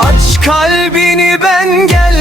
Aç kalbini ben geldim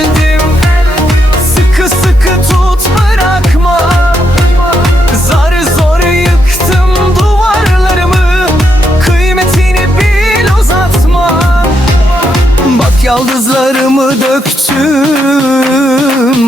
Bak yıldızlarımı döktüm.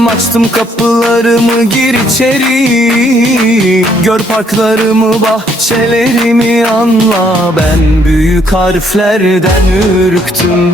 Açtım kapılarımı gir içeri. Gör parklarımı bahçelerimi anla. Ben büyük harflerden ürktüm.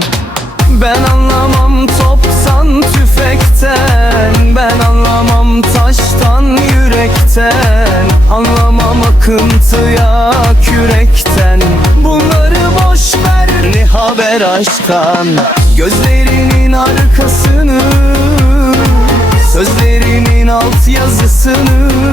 Ben anlamam topsan tüfekten. Ben anlamam taştan yürekten. Anlamam akıntıya kürekten ne haber aşktan Gözlerinin arkasını Sözlerinin alt yazısını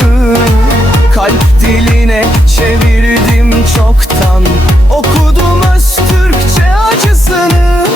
Kalp diline çevirdim çoktan. Okudum öz Türkçe acısını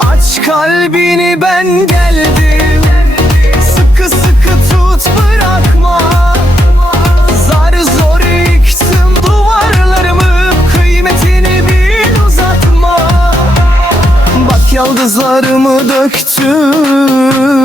Aç kalbini ben geldim döktüm.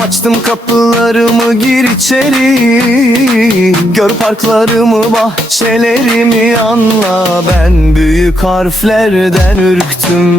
Açtım kapılarımı gir içeri. Gör parklarımı bahçelerimi anla. Ben büyük harflerden ürktüm.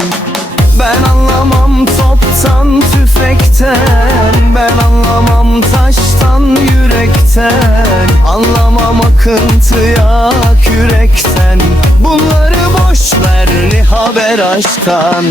Ben anlamam toptan tüfekten. Ben anlamam taştan yürekten. Anlamam akıntıya kürekten. Bunları boş ver ne haber aşktan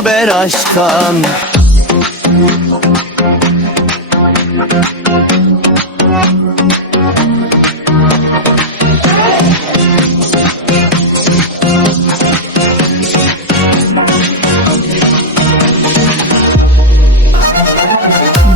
haber aşktan.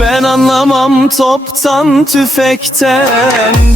Ben anlamam toptan tüfekten.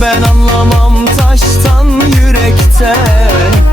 Ben anlamam taştan yürekten.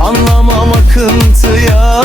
Anlamam akıntıya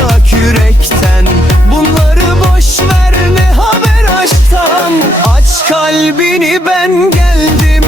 kalbini ben geldim.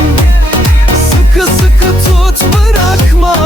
Sıkı sıkı tut bırakma.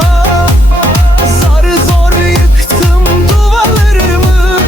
Zar zor yıktım duvarlarımı.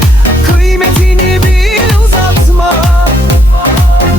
Kıymetini bil uzatma.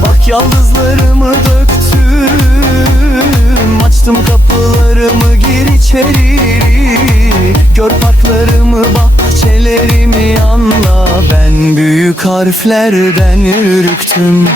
Bak yıldızlarımı döktüm. Açtım kapılarımı gir içeri. Gör parklarımı bahçelerimi anla. Ben büyük harflerden ürktüm